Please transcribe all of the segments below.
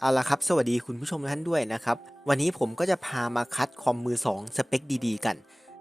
เอาละครับสวัสดีคุณผู้ชมท่านด้วยนะครับ วันนี้ผมก็จะพามาคัดคอมมือ 2 สเปคดีๆ กัน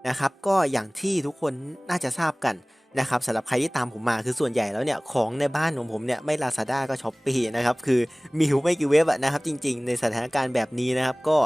นะครับ ก็อย่างที่ทุกคนน่าจะทราบกันนะครับสำหรับใครที่ตามผมมาคือส่วนใหญ่แล้วเนี่ย ของในบ้านของผมเนี่ยไม่ Lazada ก็ s h อ p e e นะครับ คือมีไม่กี่เว็บนะครับ จริง ๆ ในสถานการณ์แบบนี้นะครับ ก็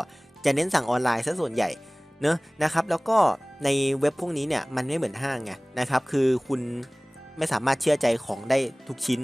จะเน้นสั่งออนไลน์ซะส่วนใหญ่เนอะนะครับ แล้วก็ในเว็บพวกนี้เนี่ยมันไม่เหมือนห้างไงนะครับคือคุณไม่สามารถเชื่อใจของได้ทุกชิ้น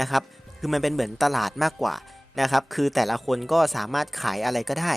นะครับคือมันเป็นเหมือนตลาดมากกว่า นะครับคือแต่ละคนก็สามารถขายอะไรก็ได้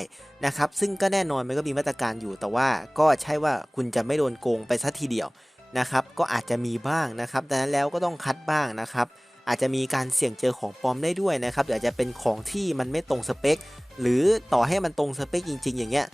นะครับซึ่งก็แน่นอนมันก็มีมาตรการอยู่แต่ว่าก็ใช่ว่าคุณจะไม่โดนโกงไปซะทีเดียวนะครับก็อาจจะมีบ้างนะครับดังนั้นแล้วก็ต้องคัดบ้างนะครับอาจจะมีการเสี่ยงเจอของปลอมได้ด้วยนะครับออาจจะเป็นของที่มันไม่ตรงสเปค หรือต่อให้มันตรงสเปคจริง ๆ อย่างเงี้ย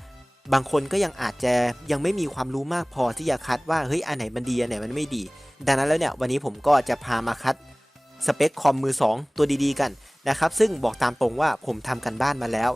บางคนก็ยังอาจจะยังไม่มีความรู้มากพอที่จะคัดว่าเฮ้ยอันไหนมันดีอันไหนมันไม่ดี ดังนั้นแล้วเนี่ยวันนี้ผมก็จะพามาคัด สเปคคอมมือ 2 ตัวดีๆ กันนะครับ ซึ่งบอกตามตรงว่าผมทำกันบ้านมาแล้ว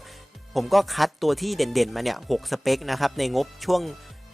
ผมก็คัดตัวที่เด่นๆ มาเนี่ยหสเปคนะครับในงบช่วง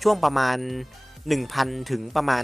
ช่วงประมาณ 1,000 ถึงประมาณ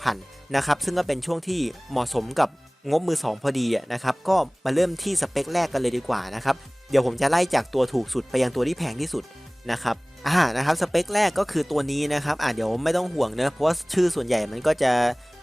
5-6,000นะครับซึ่งก็เป็นช่วงที่เหมาะสมกับงบมือ 2 พอดีนะครับก็มาเริ่มที่สเปคแรกกันเลยดีกว่านะครับเดี๋ยวผมจะไล่จากตัวถูกสุดไปยังตัวที่แพงที่สุดนะครับอ่านะครับสเปคแรกก็คือตัวนี้นะครับอ่าเดี๋ยวไม่ต้องห่วงเนะเพราะว่าชื่อส่วนใหญ่มันก็จะ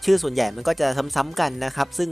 ชื่อส่วนใหญ่มันก็จะซ้ำๆกันนะครับซึ่ง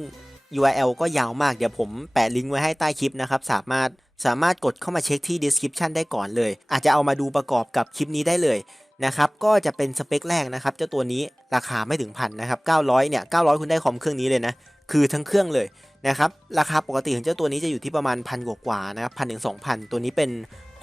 URL ก็ยาวมาก เดี๋ยวผมแปะลิงก์ไว้ให้ใต้คลิปนะครับ สามารถสามารถกดเข้ามาเช็คที่ description ได้ก่อนเลย อาจจะเอามาดูประกอบกับคลิปนี้ได้เลยนะครับก็จะเป็นสเปคแรกนะครับเจ้าตัวนี้ราคาไม่ถึงพันนะครับ900เนี่ย900 คุณได้คอมเครื่องนี้เลยนะ คือทั้งเครื่องเลยนะครับราคาปกติของเจ้าตัวนี้จะอยู่ที่ประมาณพันกว่านะครับพันถึงสองพันตัวนี้เป็น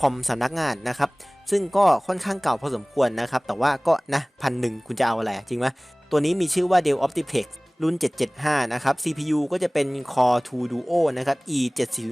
คอมสำนักงานนะครับ ซึ่งก็ค่อนข้างเก่าพอสมควรนะครับ แต่ว่าก็นะพันหนึ่งคุณจะเอาอะไรจริงไหมตัวนี้มีชื่อว่า Dell Optiplex รุ่น 775 นะครับ CPU ก็จะเป็น Core 2 Duo นะครับ E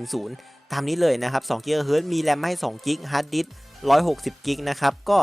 7400 ตามนี้เลยนะครับ2 GHz มีแรมให้ 2 g b Hard Disk 160 g b นะครับ ก็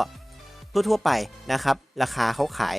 ทั่วๆไปนะครับ ราคาเขาขาย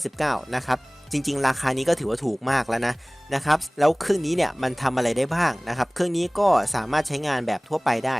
899 นะครับ จริง ๆ ราคานี้ก็ถือว่าถูกมากแล้วนะนะครับ แล้วเครื่องนี้เนี่ยมันทำอะไรได้บ้างนะครับ เครื่องนี้ก็สามารถใช้งานแบบทั่วไปได้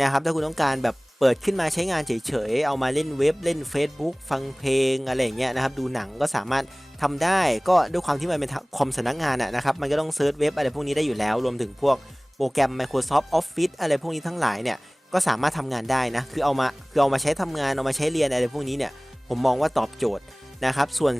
นะครับ ถ้าคุณต้องการแบบเปิดขึ้นมาใช้งานเฉยๆ เอามาเล่นเว็บเล่น Facebook ฟังเพลงอะไรอย่างเงี้ยนะครับ ดูหนังก็สามารถ ทำได้ก็ด้วยความที่มันเป็นคอมสำนักงานนะครับ มันก็ต้องเซิร์ชเว็บอะไรพวกนี้ได้อยู่แล้ว รวมถึงพวกโปรแกรม Microsoft Office อะไรพวกนี้ทั้งหลายเนี่ยก็สามารถทำงานได้นะ คือเอามาคือเอามาใช้ทำงานเอามาใช้เรียนอะไรพวกนี้เนี่ยผมมองว่าตอบโจทย์นะครับ ส่วน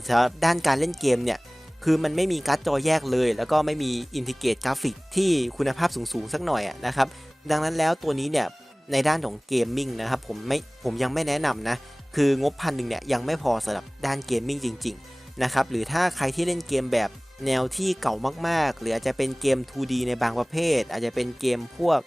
ด้านการเล่นเกมเนี่ยคือมันไม่มีการ์ดจอแยกเลย แล้วก็ไม่มีอินทิเกรตกราฟิกที่คุณภาพสูงๆสักหน่อยอะนะครับ ดังนั้นแล้วตัวนี้เนี่ยในด้านของเกมมิ่งนะครับผมไม่ผมยังไม่แนะนำนะคืองบพันหนึ่งเนี่ยยังไม่พอสำหรับด้านเกมมิ่งจริง ๆ นะครับหรือถ้าใครที่เล่นเกมแบบแนวที่เก่ามากๆ หรืออาจจะเป็นเกม 2D ในบางประเภท อาจจะเป็นเกมพวก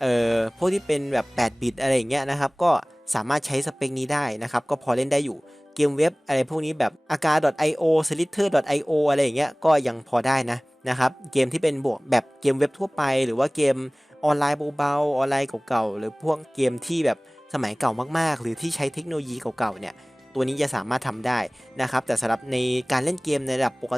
เอ่อพวกที่เป็นแบบ 8 บิตอะไรอย่างเงี้ยนะครับก็สามารถใช้สเปคนี้ได้นะครับก็พอเล่นได้อยู่เกมเว็บอะไรพวกนี้แบบ a k a io slitter.io อะไรอย่างเงี้ยก็ยังพอได้นะนะครับเกมที่เป็นบวกแบบเกมเว็บทั่วไป หรือว่าเกมออนไลน์เบาๆออนไลน์เก่าๆหรือพวกเกมที่แบบสมัยเก่ามากๆ หรือที่ใช้เทคโนโลยีเก่าๆเนี่ย ตัวนี้จะสามารถทำได้นะครับแต่สำหรับในการเล่นเกมในระดับปก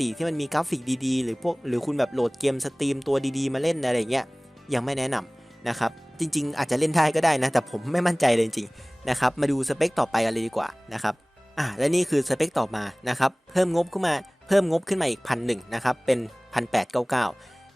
ติที่มันมีกราฟิกดีๆ หรือพวกหรือคุณแบบโหลดเกมสตรีมตัวดีๆ มาเล่นอะไรเงี้ยยังไม่แนะนำนะครับจริง ๆ อาจจะเล่นได้ก็ได้นะแต่ผมไม่มั่นใจเลยจริงๆนะครับมาดูสเปคต่อไปกันเลยดีกว่านะครับอ่าและนี่คือสเปคต่อมานะครับเพิ่มงบขึ้นมาเพิ่มงบขึ้นมาอีกพันหนึ่งนะครับเป็นพันแปดเก้าเก้า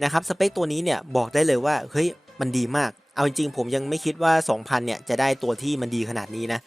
นะครับสเปคตัวนี้เนี่ยบอกได้เลยว่าเฮ้ยมันดีมาก เอาจริงๆผมยังไม่คิดว่า 2,000เนี่ยจะได้ตัวที่มันดีขนาดนี้นะ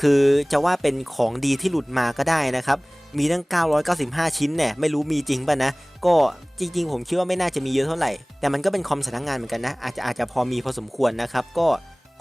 คือจะว่าเป็นของดีที่หลุดมาก็ได้นะครับ มีตั้ง 995 ชิ้นเนี่ยไม่รู้มีจริงป่ะนะ ก็จริงๆ ผมคิดว่าไม่น่าจะมีเยอะเท่าไหร่ แต่มันก็เป็นคอมสำนักงานเหมือนกันนะ อาจจะอาจจะพอมีพอสมควรนะครับ ก็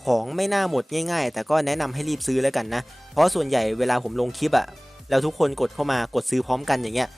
ของไม่น่าหมดง่าย ๆ แต่ก็แนะนำให้รีบซื้อแล้วกันนะ เพราะส่วนใหญ่เวลาผมลงคลิปอะแล้วทุกคนกดเข้ามากดซื้อพร้อมกันอย่างเงี้ย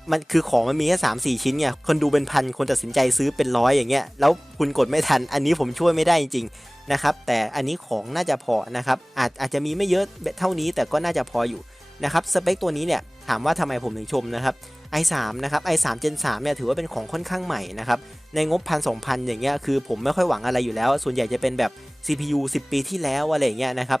มันคือของมันมีแค่สามสี่ชิ้นเนี่ยคนดูเป็นพันคนตัดสินใจซื้อเป็นร้อยอย่างเงี้ยแล้วคุณกดไม่ทัน อันนี้ผมช่วยไม่ได้จริงๆ นะครับ แต่อันนี้ของน่าจะพอนะครับ อาจอาจจะมีไม่เยอะเท่านี้แต่ก็น่าจะพออยู่นะครับ สเปคตัวนี้เนี่ยถามว่าทำไมผมถึงชมนะครับ i3 นะครับ i3 Gen 3เนี่ยถือว่าเป็นของค่อนข้างใหม่นะครับ ในงบพันสองพันอย่างเงี้ยคือผมไม่ค่อยหวังอะไรอยู่แล้ว ส่วนใหญ่จะเป็นแบบ CPU 10 ปีที่แล้วอะไรเงี้ยนะครับ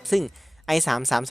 ซึ่ง i3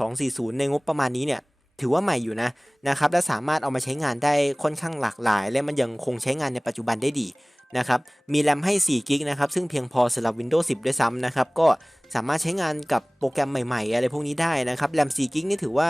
3240 ในงบประมาณนี้เนี่ยถือว่าใหม่อยู่นะนะครับและสามารถเอามาใช้งานได้ค่อนข้างหลากหลาย และมันยังคงใช้งานในปัจจุบันได้ดี นะครับมีแรมให้4กิกนะครับซึ่งเพียงพอสำหรับ Windows 10 ด้วยซ้ำนะครับก็สามารถใช้งานกับโปรแกรมใหม่ๆ อะไรพวกนี้ได้นะครับแรม4กิกนี่ถือว่า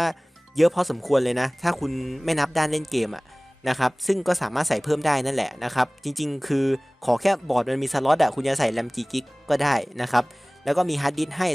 เยอะพอสมควรเลยนะ ถ้าคุณไม่นับด้านเล่นเกมอะนะครับซึ่งก็สามารถใส่เพิ่มได้นั่นแหละนะครับจริงๆ คือขอแค่บอร์ดมันมีสล็อตอะคุณจะใส่แรมกี่กิกก็ได้นะครับแล้วก็มีฮาร์ดดิสให้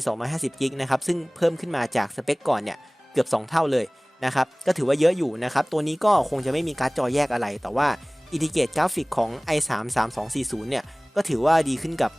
250กิกนะครับซึ่งเพิ่มขึ้นมาจากสเปคก่อนเนี่ยเกือบ 2 เท่าเลยนะครับก็ถือว่าเยอะอยู่นะครับตัวนี้ก็คงจะไม่มีการ์ดจอแยกอะไรแต่ว่า อินทิเกรตกราฟิกของ i3 3240 เนี่ย ก็ถือว่าดีขึ้นกับ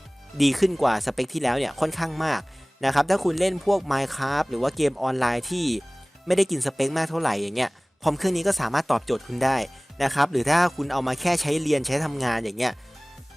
ดีขึ้นกว่าสเปคที่แล้วเนี่ยค่อนข้างมากนะครับ ถ้าคุณเล่นพวก Minecraft หรือว่าเกมออนไลน์ที่ไม่ได้กินสเปคมากเท่าไหร่อย่างเงี้ยคอมเครื่องนี้ก็สามารถตอบโจทย์คุณได้นะครับหรือถ้าคุณเอามาแค่ใช้เรียนใช้ทำงานอย่างเงี้ย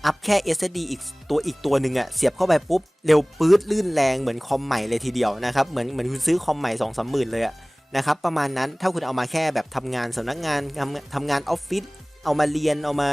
อัพแค่ SSD อีกตัวอีกตัวหนึ่งอะเสียบเข้าไปปุ๊บเร็วปื๊ดลื่นแรงเหมือนคอมใหม่เลยทีเดียวนะครับเหมือนเหมือนคุณซื้อคอมใหม่2องสามหมื่นเลยอะนะครับประมาณนั้นถ้าคุณเอามาแค่แบบทำงานสำนักงานทำทำงานออฟฟิศ เอามาเรียนเอามา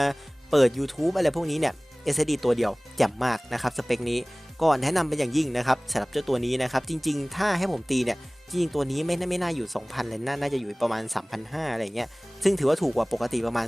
เปิด YouTube อะไรพวกนี้เนี่ย SSD ตัวเดียวแจ่มมากนะครับสเปคนี้ก็แนะนำเป็นอย่างยิ่งนะครับสำหรับเจ้าตัวนี้นะครับ จริง ๆ ถ้าให้ผมตีเนี่ยจริงตัวนี้ไม่น่าไม่น่าอยู่ 2,000 เลยน่าน่าจะอยู่ประมาณ 3,500 อะไรเงี้ย ซึ่งถือว่าถูกกว่าปกติประมาณ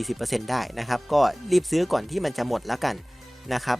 30-40%ได้นะครับ ก็รีบซื้อก่อนที่มันจะหมดแล้วกันนะครับ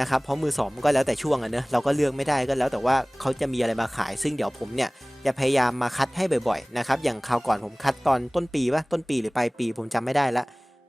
นะครับเพราะมือสองมันก็แล้วแต่ช่วงอะเนอะเราก็เลือกไม่ได้ก็แล้วแต่ว่าเขาจะมีอะไรมาขาย ซึ่งเดี๋ยวผมเนี่ยจะพยายามมาคัดให้บ่อยๆนะครับอย่างคราวก่อนผมคัดตอนต้นปีปะต้นปีหรือปลายปีผมจำไม่ได้ละ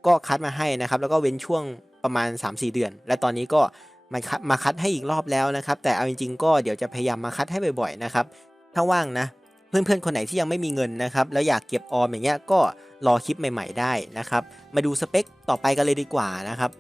ก็คัดมาให้นะครับแล้วก็เว้นช่วงประมาณ 3-4 เดือน และตอนนี้ก็มาคัดมาคัดให้อีกรอบแล้วนะครับแต่เอาจริงๆก็เดี๋ยวจะพยายามมาคัดให้บ่อยๆนะครับถ้าว่างนะเพื่อนๆ คนไหนที่ยังไม่มีเงินนะครับแล้วอยากเก็บออมอย่างเงี้ยก็รอคลิปใหม่ ๆ ได้นะครับมาดูสเปคต่อไปกันเลยดีกว่านะครับ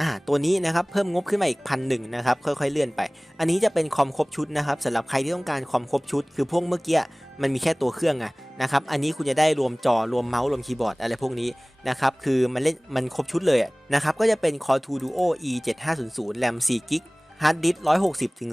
อ่าตัวนี้นะครับเพิ่มงบขึ้นมาอีกพันหนึ่งนะครับค่อยๆเลื่อนไป อันนี้จะเป็นคอมครบชุดนะครับสำหรับใครที่ต้องการคอมครบชุด คือพวกเมื่อกี้มันมีแค่ตัวเครื่องอะนะครับอันนี้คุณจะได้รวมจอรวมเมาส์รวมคีย์บอร์ดอะไรพวกนี้นะครับคือมันเล่นมันครบชุดเลยนะครับก็จะเป็น Core 2 Duo E 7 5 0 0 RAM 4 g b ฮาร์ดดิสก์160ถึง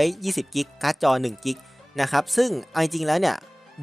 320 g b การ์ดจอ1 g b นะครับซึ่งเอาจริงๆแล้วเนี่ย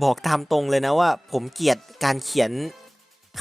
บอกตามตรงเลยนะว่า ผมเกลียดการเขียน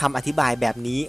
คำอธิบายแบบนี้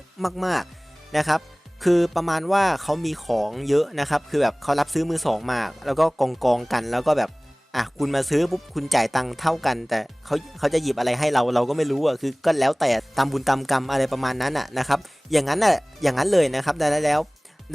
มากๆนะครับ คือประมาณว่าเขามีของเยอะนะครับ คือแบบเขารับซื้อมือสองมา แล้วก็กองกองกัน แล้วก็แบบอะคุณมาซื้อปุ๊บคุณจ่ายตังค์เท่ากัน แต่เขาเขาจะหยิบอะไรให้เราเราก็ไม่รู้อะคือก็แล้วแต่ตามบุญตามกรรมอะไรประมาณนั้นอะนะครับ อย่างนั้นอะอย่างนั้นเลยนะครับดังนั้นแล้ว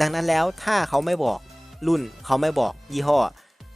ดังนั้นแล้วถ้าเขาไม่บอกรุ่นเขาไม่บอกยี่ห้อ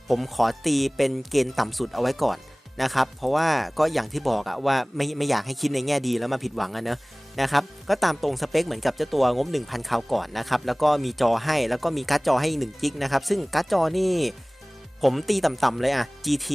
ผมขอตีเป็นเกณฑ์ต่ำสุดเอาไว้ก่อนนะครับ เพราะว่าก็อย่างที่บอกอะว่าไม่ไม่อยากให้คิดในแง่ดีแล้วมาผิดหวังอะเนอะ นะครับก็ตามตรงสเปคเหมือนกับเจ้าตัวงบ 1,000คราวก่อนนะครับแล้วก็มีจอให้แล้วก็มีการ์ดจอให้อีก1กิกนะครับซึ่งการ์ดจอนี่ผมตีต่ำๆเลยอะ GT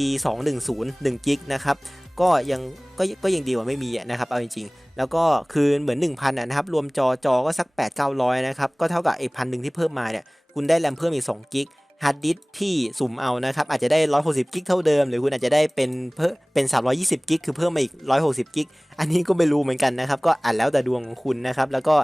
210 1กิกนะครับก็ยังก็ก็ยังดีกว่าไม่มีนะครับเอาจริงๆ แล้วก็คือเหมือน 1,000นะครับรวมจอจอก็สัก 8 900นะครับก็เท่ากับไอ้พันหนึ่งที่เพิ่มมาเนี่ยคุณได้แรมเพิ่มอีก2กิก ฮาร์ดดิสที่สุ่มเอานะครับ อาจจะได้ 160 กิกเท่าเดิม หรือคุณอาจจะได้เป็นเพิ่มเป็น 320 กิกคือเพิ่มมาอีก 160 กิก อันนี้ก็ไม่รู้เหมือนกันนะครับ ก็อ่านแล้วแต่ดวงของคุณนะครับ แล้วก็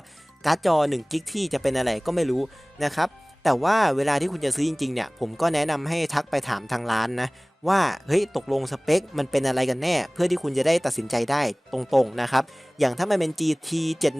การ์ดจอ 1 กิกที่จะเป็นอะไรก็ไม่รู้นะครับ แต่ว่าเวลาที่คุณจะซื้อจริงๆ เนี่ย ผมก็แนะนำให้ทักไปถามทางร้านนะ ว่าเฮ้ยตกลงสเปค มันเป็นอะไรกันแน่ เพื่อที่คุณจะได้ตัดสินใจได้ตรงๆนะครับ อย่างถ้ามันเป็น GT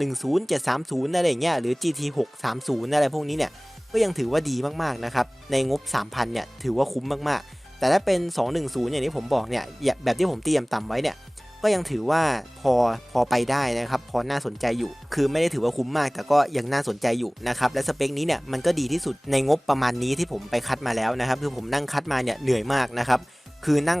710 730อะไรเงี้ย หรือ GT 630อะไรพวกนี้เนี่ย ก็ยังถือว่าดีมากๆนะครับในงบ 3,000เนี่ยถือว่าคุ้มมากๆ แต่ถ้าเป็น 210 อย่างที่ผมบอกเนี่ยแบบที่ผมเตรียมต่ำไว้เนี่ยก็ยังถือว่าพอพอไปได้นะครับพอน่าสนใจอยู่ คือไม่ได้ถือว่าคุ้มมาก แต่ก็ยังน่าสนใจอยู่นะครับและสเปคนี้เนี่ยมันก็ดีที่สุดในงบประมาณนี้ที่ผมไปคัดมาแล้วนะครับคือผมนั่งคัดมาเนี่ยเหนื่อยมากนะครับคือนั่ง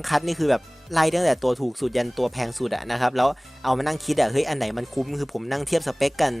คัดนี่คือแบบไล่ตั้งแต่ตัวถูกสุดยันตัวแพงสุดอะนะครับแล้วเอามานั่งคิดอะเฮ้ยอันไหนมันคุ้มคือผมนั่งเทียบสเปคกัน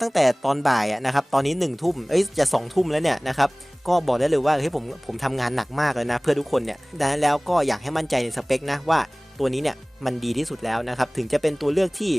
ตั้งแต่ตอนบ่ายนะครับตอนนี้1นึ่ทุ่มเอ้ยจะ2องทุ่มแล้วเนี่ยนะครับก็บอกได้เลยว่าเฮ้ยผมผมทำงานหนักมากเลยนะเพื่อทุกคนเนี่ยดังนั้นแล้วก็อยากให้มั่นใจในสเปคนะว่าตัวนี้เนี่ยมันดีที่สุดแล้วนะครับถึงจะเป็นตัวเลือกที่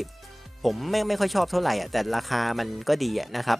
ผมไม่ไม่ค่อยชอบเท่าไหร่อะแต่ราคามันก็ดีอะนะครับ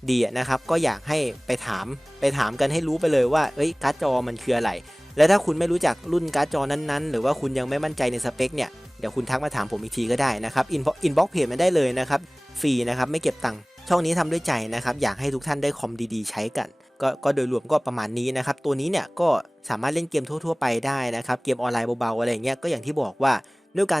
ดีอะนะครับก็อยากให้ไปถามไปถามกันให้รู้ไปเลยว่าเอ้ยการ์ดจอมันคืออะไร และถ้าคุณไม่รู้จักรุ่นการ์ดจอนั้นๆ หรือว่าคุณยังไม่มั่นใจในสเปคเนี่ยเดี๋ยวคุณทักมาถามผมอีกทีก็ได้นะครับอินอินบ็อกเพจมาได้เลยนะครับ ฟรีนะครับไม่เก็บตังค์ช่องนี้ทำด้วยใจนะครับอยากให้ทุกท่านได้คอมดีๆ ใช้กันก็ก็โดยรวมก็ประมาณนี้นะครับตัวนี้เนี่ยก็สามารถเล่นเกมทั่ว ๆ ไปได้นะครับเกมออนไลน์เบาๆอะไรเงี้ยก็อย่างที่บอกว่าด้วยการ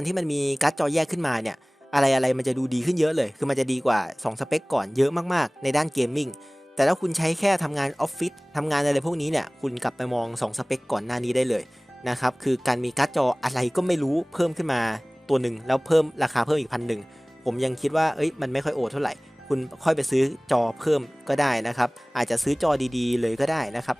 ที่มันมีการ์ดจอแยกขึ้นมาเนี่ยอะไรอะไรมันจะดูดีขึ้นเยอะเลย คือมันจะดีกว่า 2 สเปคก่อนเยอะมากๆ ในด้านเกมมิ่ง แต่ถ้าคุณใช้แค่ทำงานออฟฟิศทำงานอะไรพวกนี้เนี่ย คุณกลับไปมอง 2 สเปคก่อนหน้านี้ได้เลยนะครับ คือการมีการ์ดจออะไรก็ไม่รู้เพิ่มขึ้นมาตัวหนึ่งแล้วเพิ่มราคาเพิ่มอีกพันหนึ่ง ผมยังคิดว่าเอ้ยมันไม่ค่อยโอเท่าไหร่ คุณค่อยไปซื้อจอเพิ่มก็ได้นะครับ อาจจะซื้อจอดีๆ เลยก็ได้นะครับ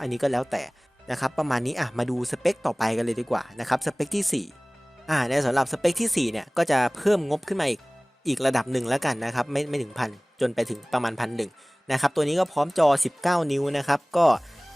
อันนี้ก็แล้วแต่นะครับประมาณนี้อะมาดูสเปคต่อไปกันเลยดีกว่านะครับสเปคที่4อ่าในสำหรับสเปคที่4เนี่ยก็จะเพิ่มงบขึ้นมาอีกอีกระดับหนึ่งแล้วกันนะครับไม่ไม่ถึงพันจนไปถึงประมาณพันหนึ่งนะครับตัวนี้ก็พร้อมจอ 19 นิ้วนะครับก็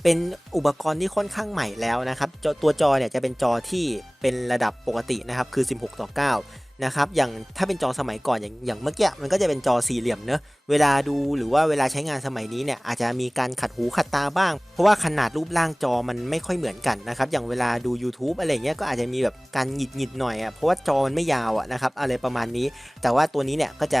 เป็นอุปกรณ์ที่ค่อนข้างใหม่แล้วนะครับตัวจอเนี่ยจะเป็นจอที่เป็นระดับปกตินะครับคือ 16 ต่อ 9 นะครับอย่างถ้าเป็นจอสมัยก่อนอย่างอย่างเมื่อกี้มันก็จะเป็นจอสี่เหลี่ยมเนอะเวลาดูหรือว่าเวลาใช้งานสมัยนี้เนี่ยอาจจะมีการขัดหูขัดตาบ้าง เพราะว่าขนาดรูปร่างจอมันไม่ค่อยเหมือนกันนะครับอย่างเวลาดู YouTube อะไรเงี้ยก็อาจจะมีแบบการหงิดหงิดหน่อยอะเพราะว่าจอมันไม่ยาวอะนะครับอะไรประมาณนี้ แต่ว่าตัวนี้เนี่ยก็จะ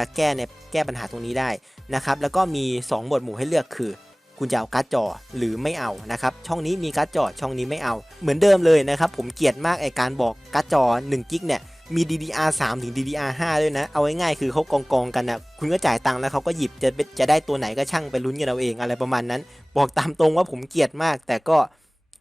แก้ในแก้ปัญหาตรงนี้ได้นะครับแล้วก็มี 2 หมวดหมู่ให้เลือกคือคุณจะเอาการ์ดจอหรือไม่เอานะครับช่องนี้มีการ์ดจอช่องนี้ไม่เอา เหมือนเดิมเลยนะครับผมเกลียดมากไอการบอกการ์ดจอ1กิกเนี่ย มี DDR 3 ถึง DDR 5 ด้วยนะ เอาง่ายๆคือเขากองกองๆกันนะคุณก็จ่ายตังค์แล้วเขาก็หยิบจะจะได้ตัวไหนก็ช่างไปลุ้นกันเอาเองอะไรประมาณนั้น บอกตามตรงว่าผมเกลียดมาก แต่ก็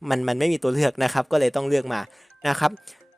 มันมันไม่มีตัวเลือกนะครับ ก็เลยต้องเลือกมานะครับ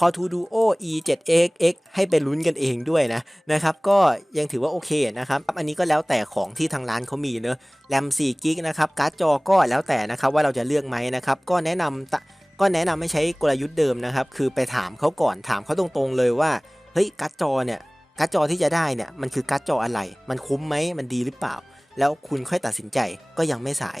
c o r 2 Duo E7XX ให้ไปลุ้นกันเองด้วยนะนะครับก็ยังถือว่าโอเคนะครับ อันนี้ก็แล้วแต่ของที่ทางร้านเขามีเนอะแรม4กิกนะครับการ์ดจอก็แล้วแต่นะครับว่าเราจะเลือกไหมนะครับก็แนะนำ ก็แนะนำให้ใช้กลยุทธ์เดิมนะครับ คือไปถามเขาก่อนถามเขาตรงๆเลยว่าเฮ้ยการ์ดจอเนี่ยการ์ดจอที่จะได้เนี่ยมันคือการ์ดจออะไร มันคุ้มไหมมันดีหรือเปล่า แล้วคุณค่อยตัดสินใจก็ยังไม่สาย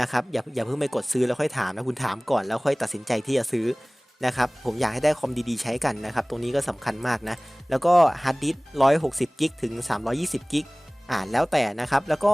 นะครับอย่าอย่าเพิ่งไปกดซื้อแล้วค่อยถามนะคุณถามก่อนแล้วค่อยตัดสินใจที่จะซื้อนะครับผมอยากให้ได้คอมดีๆใช้กันนะครับตรงนี้ก็สำคัญมากนะแล้วก็ฮาร์ดดิสก์160กิกถึง320กิกอ่าแล้วแต่นะครับแล้วก็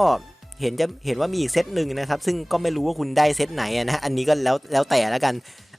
เห็นจะเห็นว่ามีอีกเซตหนึ่งนะครับ ซึ่งก็ไม่รู้ว่าคุณได้เซตไหนนะ อันนี้ก็แล้วแล้วแต่แล้วกัน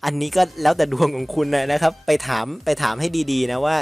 อันนี้ก็แล้วแต่ดวงของคุณนะครับ ไปถามไปถามให้ดีๆนะว่า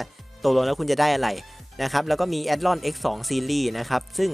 ตกลงแล้วคุณจะได้อะไรนะครับ แล้วก็มี a d l o n X2 Series นะครับ ซึ่ง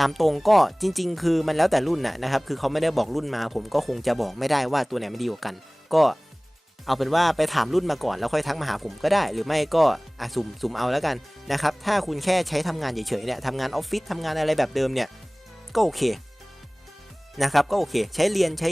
ตามตรงก็จริง ๆ คือมันแล้วแต่รุ่นนะนะครับ คือเขาไม่ได้บอกรุ่นมา ผมก็คงจะบอกไม่ได้ว่าตัวไหนมันดีกว่ากัน ก็เอาเป็นว่าไปถามรุ่นมาก่อนแล้วค่อยทักมาหาผมก็ได้ หรือไม่ก็อะสุ่มสุ่มเอาแล้วกันนะครับ ถ้าคุณแค่ใช้ทำงานเฉยๆเนี่ยทำงานออฟฟิศทำงานอะไรแบบเดิมเนี่ย ก็โอเคนะครับก็โอเค ใช้เรียนใช้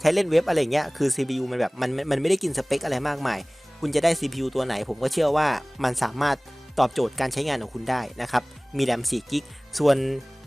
ใช้เล่นเว็บอะไรเงี้ยคือ CPU มันแบบมันมันมันไม่ได้กินสเปคอะไรมากมาย คุณจะได้ CPU ตัวไหน ผมก็เชื่อว่ามันสามารถตอบโจทย์การใช้งานของคุณได้นะครับ มีแรม4กิกส่วน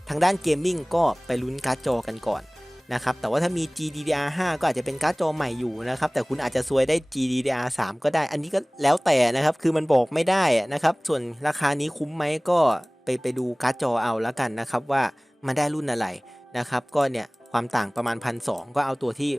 ทางด้านเกมมิ่งก็ไปลุ้นการ์ดจอกันก่อนนะครับ แต่ว่าถ้ามี GDDR5 ก็อาจจะเป็นการ์ดจอใหม่อยู่นะครับ แต่คุณอาจจะซวยได้ GDDR3 ก็ได้ อันนี้ก็แล้วแต่นะครับ คือมันบอกไม่ได้นะครับ ส่วนราคานี้คุ้มไหมก็ไปไปดูการ์ดจอเอาแล้วกันนะครับว่า มันได้รุ่นอะไรนะครับ ก็เนี่ยความต่างประมาณพันสก็เอาตัวที่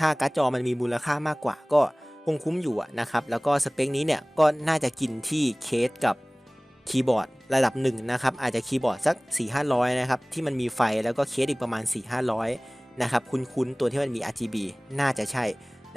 ถ้าการ์ดจอมันมีมูลค่ามากกว่า ก็คงคุ้มอยู่นะครับ แล้วก็สเปคนี้เนี่ยก็น่าจะกินที่เคสกับคีย์บอร์ดระดับหนึ่งนะครับ อาจจะคีย์บอร์ดสัก 4 5 0 0 นะครับ ที่มันมีไฟแล้วก็เคสอีกประมาณ 4 5 0 0 นะครับ คุ้นๆตัวที่มันมี RGB น่าจะใช่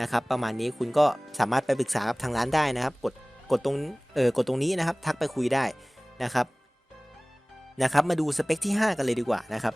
นะครับ ประมาณนี้คุณก็สามารถไปปรึกษากับทางร้านได้นะครับ กดกดตรงเออกดตรงนี้นะครับ ทักไปคุยได้นะครับ นะครับมาดูสเปคที่ 5 กันเลยดีกว่านะครับ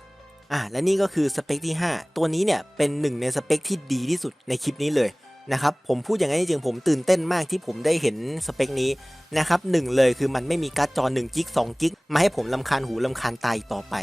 อ่าและนี่ก็คือสเปคที่ 5 ตัวนี้เนี่ยเป็นหนึ่งในสเปคที่ดีที่สุดในคลิปนี้เลยนะครับผมพูดอย่างนั้นจริงผมตื่นเต้นมากที่ผมได้เห็นสเปคนี้นะครับหนึ่งเลยคือมันไม่มีการ์ดจอ1กิก2กิกมาให้ผมลำคาญหูลำคาญตาอีกต่อไป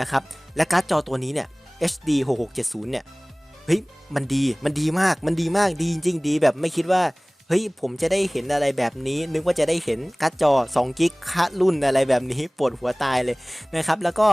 นะครับและการ์ดจอตัวนี้เนี่ย HD 6670เนี่ยเฮ้ยมันดีมันดีมากมันดีมากดีจริง ๆ ดีแบบไม่คิดว่า เฮ้ยผมจะได้เห็นอะไรแบบนี้ นึกว่าจะได้เห็นการ์ดจอ2กิกคะรุ่นอะไรแบบนี้ปวดหัวตายเลยนะครับแล้วก็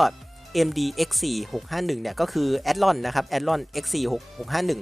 AMD X4 651 เนี่ย ก็คือ Athlon นะครับ Athlon X4 651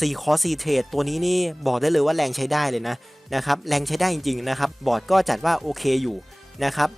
4 Core 4 Thread ตัวนี้นี่บอกได้เลยว่าแรงใช้ได้เลยนะนะครับแรงใช้ได้จริงๆนะครับบอร์ดก็จัดว่าโอเคอยู่นะครับ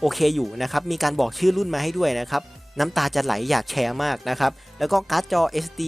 โอเคอยู่นะครับมีการบอกชื่อรุ่นมาให้ด้วยนะครับน้ำตาจะไหลอยากแชร์มากนะครับแล้วก็การ์ดจอ SD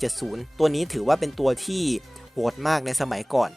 6670 ตัวนี้ถือว่าเป็นตัวที่ โหดมากในสมัยก่อน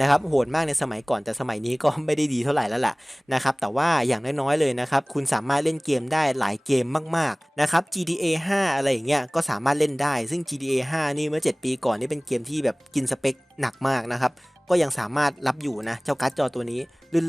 นะครับโหดมากในสมัยก่อนแต่สมัยนี้ก็ไม่ได้ดีเท่าไหร่แล้วล่ะนะครับแต่ว่าอย่างน้อยๆเลยนะครับคุณสามารถเล่นเกมได้หลายเกมมากๆนะครับ GTA 5 อะไรอย่างเงี้ยก็สามารถเล่นได้ ซึ่ง GTA 5 นี่เมื่อ 7 ปีก่อนนี่เป็นเกมที่แบบกินสเปคหนักมากนะครับก็ยังสามารถรับอยู่นะเจ้าการ์ดจอตัวนี้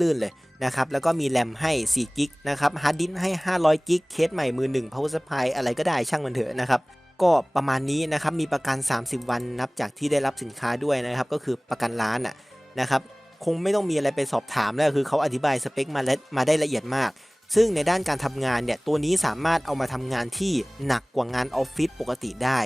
ลื่นๆเลยนะครับแล้วก็มีแรมให้4กิกนะครับฮาร์ดดิสให้ 500กิกเคสใหม่มือ1 power supply อะไรก็ได้ช่างมันเถอะนะครับ ก็ประมาณนี้นะครับมีประกัน 30 วันนับจากที่ได้รับสินค้าด้วยนะครับ ก็คือประกันร้านอะนะครับคงไม่ต้องมีอะไรไปสอบถามแล้วคือเขาอธิบายสเปคมาและมาได้ละเอียดมาก ซึ่งในด้านการทำงานเนี่ยตัวนี้สามารถเอามาทำงานที่หนักกว่างานออฟฟิศปกติได้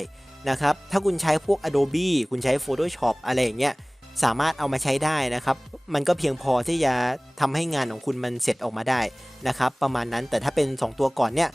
นะครับถ้าคุณใช้พวก Adobe คุณใช้ Photoshop อะไรอย่างเงี้ยสามารถเอามาใช้ได้นะครับ มันก็เพียงพอที่จะทำให้งานของคุณมันเสร็จออกมาได้นะครับ ประมาณนั้นแต่ถ้าเป็น 2 ตัวก่อนเนี่ย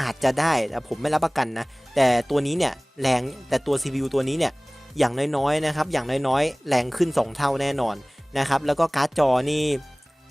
อาจจะได้แต่ผมไม่รับประกันนะ แต่ตัวนี้เนี่ยแรงแต่ตัว CPU ตัวนี้เนี่ยอย่างน้อยๆนะครับอย่างน้อยๆ แรงขึ้น 2 เท่าแน่นอนนะครับแล้วก็การ์ดจอนี่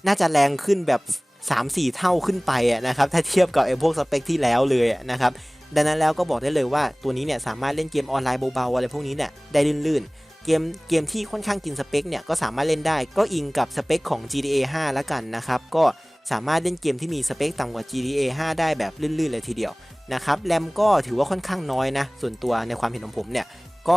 น่าจะแรงขึ้นแบบ 3-4 เท่าขึ้นไปอะนะครับถ้าเทียบกับไอ้พวกสเปคที่แล้วเลยนะครับดังนั้นแล้วก็บอกได้เลยว่าตัวนี้เนี่ยสามารถเล่นเกมออนไลน์เบาๆอะไรพวกนี้เนี่ยได้ลื่นๆ เกมเกมที่ค่อนข้างกินสเปคเนี่ยก็สามารถเล่นได้ก็อิงกับสเปคของ GTA 5 แล้วกันนะครับก็ สามารถเล่นเกมที่มีสเปคต่ำกว่า GTA 5 ได้แบบลื่นๆเลยทีเดียวนะครับแรมก็ถือว่าค่อนข้างน้อยนะ ส่วนตัวในความเห็นของผมเนี่ยก็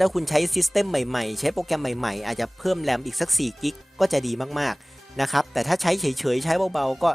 ถ้าคุณใช้ซิสเต็มใหม่ๆ ใช้โปรแกรมใหม่ๆ อาจจะเพิ่มแรมอีกสัก4กิกก็จะดีมากๆนะครับแต่ถ้าใช้เฉยๆ ใช้เบาๆ ก็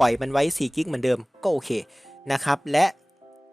ปล่อยมันไว้4กิกเหมือนเดิมก็โอเคนะครับและ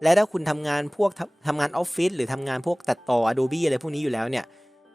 และถ้าคุณทำงานพวกทำงานออฟฟิศหรือทำงานพวกตัดต่อ Adobe อะไรพวกนี้อยู่แล้วเนี่ย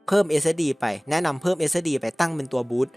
เพิ่ม SSD ไปแนะนำเพิ่ม SSD ไปตั้งเป็นตัวบูต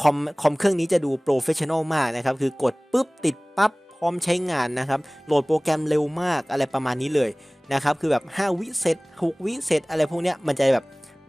คอมคอมเครื่องนี้จะดูโปรเฟชชั่นอลมากนะครับ คือกดปุ๊บติดปั๊บพร้อมใช้งานนะครับ โหลดโปรแกรมเร็วมากอะไรประมาณนี้เลยนะครับ คือแบบ 5 วิเสร็จ6วิเสร็จอะไรพวกเนี้ยมันจะแบบ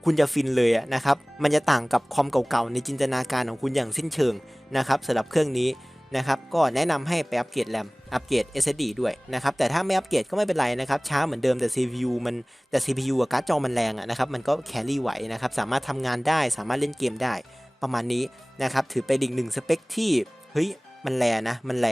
คุณจะฟินเลยนะครับ มันจะต่างกับคอมเก่าๆในจินตนาการของคุณอย่างสิ้นเชิงนะครับสำหรับเครื่องนี้นะครับ ก็แนะนำให้ไปอัปเกรดแรม อัปเกรด SSD ด้วยนะครับ แต่ถ้าไม่อัปเกรดก็ไม่เป็นไรนะครับ ช้าเหมือนเดิมแต่ CPU มันแต่ CPU กับการ์ดจอมันแรงอะนะครับ มันก็แครี่ไหวนะครับ สามารถทำงานได้ สามารถเล่นเกมได้ ประมาณนี้นะครับถือเป็นอีกหนึ่งสเปคที่เฮ้ยมันแรนะมันแร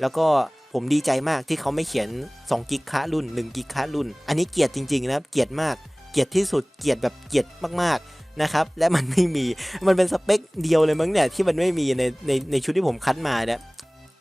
แล้วก็ผมดีใจมากที่เขาไม่เขียน2กิกะรุ่น1กิกะรุ่น อันนี้เกลียดจริงๆนะครับเกลียดมากเกลียดที่สุดเกลียดแบบเกลียดมากๆนะครับและมันไม่มีมันเป็นสเปคเดียวเลยมั้งเนี่ยที่มันไม่มีในในในชุดที่ผมคัดมาเนี่ย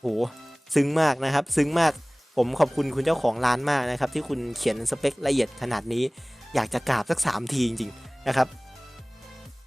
โหซึ้งมากนะครับ ซึ้งมากผมขอบคุณคุณเจ้าของร้านมากนะครับที่คุณเขียนสเปคละเอียดขนาดนี้ อยากจะกราบสัก 3 ทีจริงๆนะครับ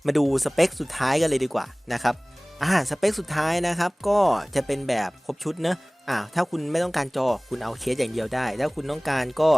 มาดูสเปคสุดท้ายกันเลยดีกว่านะครับอ่าสเปคสุดท้ายนะครับก็จะเป็นแบบครบชุดเนะอ่าถ้าคุณไม่ต้องการจอคุณเอาเคสอย่างเดียวได้ ถ้าคุณต้องการก็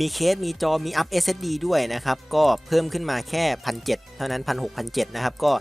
มีเคสมีจอมีอัพ SSD ด้วยนะครับ ก็เพิ่มขึ้นมาแค่พันเเท่านั้นพันหกพันเนะครับ ก็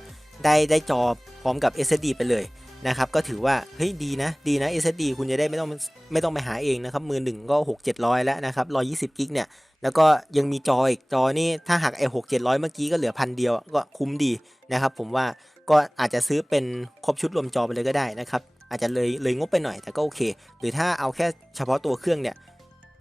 ได้ได้จอพร้อมกับ SSD ไปเลยนะครับ ก็ถือว่า เฮ้ย ดีนะ ดีนะ SSD คุณจะได้ไม่ต้องไม่ต้องไปหาเองนะครับ มือหนึ่งก็ 6 700 แล้วนะครับ120กิกเนี่ย แล้วก็ยังมีจออีกจอนี่ถ้าหักไอ้6 700เมื่อกี้ก็เหลือพันเดียวก็คุ้มดีนะครับ ผมว่าก็อาจจะซื้อเป็นครบชุดรวมจอไปเลยก็ได้นะครับ อาจจะเลยเลยงบไปหน่อยแต่ก็โอเค หรือถ้าเอาแค่เฉพาะตัวเครื่องเนี่ย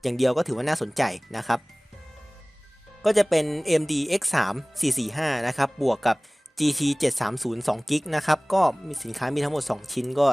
อย่างเดียวก็ถือว่าน่าสนใจนะครับ ก็จะเป็น AMD X3 445 นะครับ บวกกับ GT 730 2กิกนะครับ ก็มีสินค้ามีทั้งหมด 2 ชิ้นก็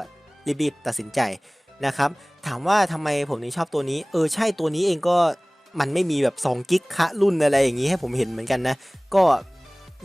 รีบๆตัดสินใจนะครับ ถามว่าทำไมผมถึงชอบตัวนี้ เออใช่ตัวนี้เองก็ มันไม่มีแบบ2กิกคะรุ่นอะไรอย่างนี้ให้ผมเห็นเหมือนกันนะ ก็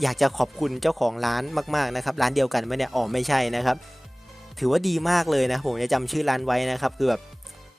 อยากจะขอบคุณเจ้าของร้านมากๆนะครับ ร้านเดียวกันไหมเนี่ยอ๋อไม่ใช่นะครับ ถือว่าดีมากเลยนะ ผมจะจำชื่อร้านไว้นะครับ คือแบบ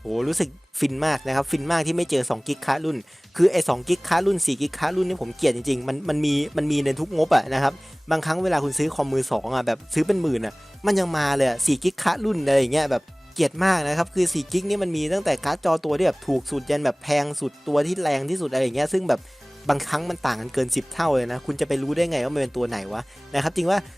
โหรู้สึกฟินมากนะครับ ฟินมากที่ไม่เจอ2กิกคะรุ่น คือไอ้2กิกคะรุ่น4กิกคะรุ่นนี่ผมเกลียดจริงๆ มันมันมีมันมีในทุกงบอะนะครับ บางครั้งเวลาคุณซื้อคอมมือสองอะแบบซื้อเป็นหมื่นอะมันยังมาเลยสี่กิกคะรุ่นอะไรอย่างเงี้ยแบบ กียดมากนะครับ คือ4กิกนี่มันมีตั้งแต่การ์ดจอตัวที่แบบถูกสุดยันแบบแพงสุดตัวที่แรงที่สุดอะไรอย่างเงี้ยซึ่งแบบบางครั้งมันต่างกันเกิน 10 เท่าเลยนะ คุณจะไปรู้ได้ไงว่ามันเป็นตัวไหนวะนะครับจริงว่า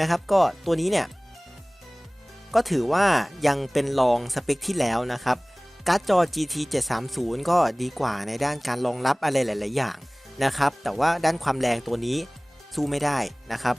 นะครับก็ตัวนี้เนี่ยก็ถือว่ายังเป็นรองสเปคที่แล้วนะครับการ์ดจอ GT 730 ก็ดีกว่าในด้านการรองรับอะไรหลาย ๆ อย่างนะครับ แต่ว่าด้านความแรงตัวนี้สู้ไม่ได้นะครับ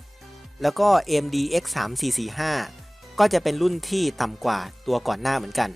แล้วก็ AMD X3 445 ก็จะเป็นรุ่นที่ต่ำกว่าตัวก่อนหน้าเหมือนกัน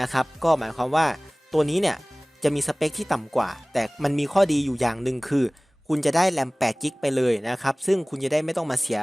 นะครับ ก็หมายความว่าตัวนี้เนี่ยจะมีสเปคที่ต่ำกว่า แต่มันมีข้อดีอยู่อย่างหนึ่งคือ คุณจะได้แรม8กิกไปเลยนะครับ ซึ่งคุณจะได้ไม่ต้องมาเสีย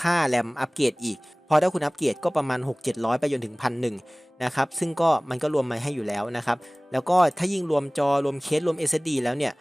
ค่าแรมอัปเกรดอีก พอถ้าคุณอัปเกรดก็ประมาณ 6 700 ไปจนถึงพันหนึ่งนะครับ ซึ่งก็มันก็รวมมาให้อยู่แล้วนะครับ แล้วก็ถ้ายิ่งรวมจอรวมเคสรวม SSD แล้วเนี่ย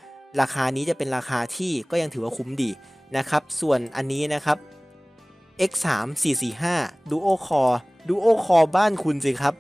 ราคานี้จะเป็นราคาที่ก็ยังถือว่าคุ้มดีนะครับ ส่วนอันนี้นะครับ X3 445 Duo Core Duo Core บ้านคุณสิครับ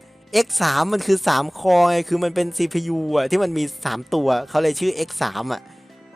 X3 มันคือ 3 คอไงคือมันเป็น CPU อะที่มันมี 3 ตัว เขาเลยชื่อ X3 อะ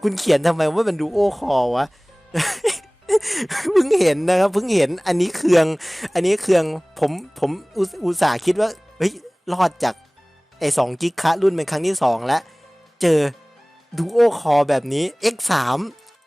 คุณเขียนทำไมว่าเป็น Duo Core วะเพิ่งเห็นนะครับเพิ่งเห็นอันนี้เครือง อันนี้เครืองผมผมอุตส่าห์คิดว่าเฮ้ยรอดจากไอ้2กิกะรุ่นเป็นครั้งที่ 2 แล้ว เจอ Duo Core แบบนี้ X3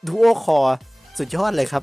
Duo Core สุดยอดเลยครับ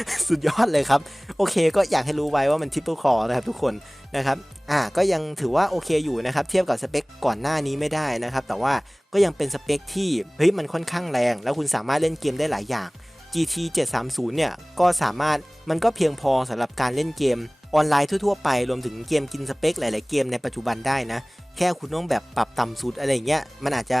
สุดยอดเลยครับ โอเคก็อยากให้รู้ไว้ว่ามัน Triple Core นะครับทุกคนนะครับอ่าก็ยังถือว่าโอเคอยู่นะครับ เทียบกับสเปคก่อนหน้านี้ไม่ได้นะครับ แต่ว่าก็ยังเป็นสเปคที่เฮ้ยมันค่อนข้างแรง แล้วคุณสามารถเล่นเกมได้หลายอย่าง GT 730 เนี่ยก็สามารถมันก็เพียงพอสำหรับการเล่นเกมออนไลน์ทั่วๆไปรวมถึงเกมกินสเปคหลายๆเกมในปัจจุบันได้นะ แค่คุณต้องแบบปรับต่ำสุดอะไรเงี้ยมันอาจจะ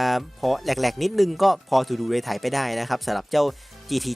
พอแหลกๆ นิดนึงก็พอถูดูเลยถ่ายไปได้นะครับสำหรับเจ้า GT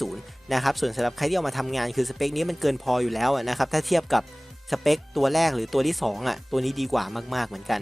730นะครับส่วนสำหรับใครที่เอามาทำงานคือสเปคนี้มันเกินพออยู่แล้วนะครับถ้าเทียบกับสเปคตัวแรกหรือตัวที่ 2อะตัวนี้ดีกว่ามากๆเหมือนกัน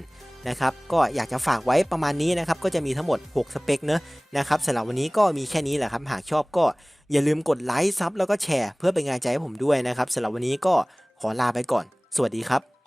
นะครับก็อยากจะฝากไว้ประมาณนี้นะครับก็จะมีทั้งหมด 6 สเปคเนอะนะครับสำหรับวันนี้ก็มีแค่นี้แหละครับหากชอบก็อย่าลืมกดไลค์ซับแล้วก็แชร์เพื่อเป็นกำลังใจให้ผมด้วยนะครับสำหรับวันนี้ก็ขอลาไปก่อน สวัสดีครับ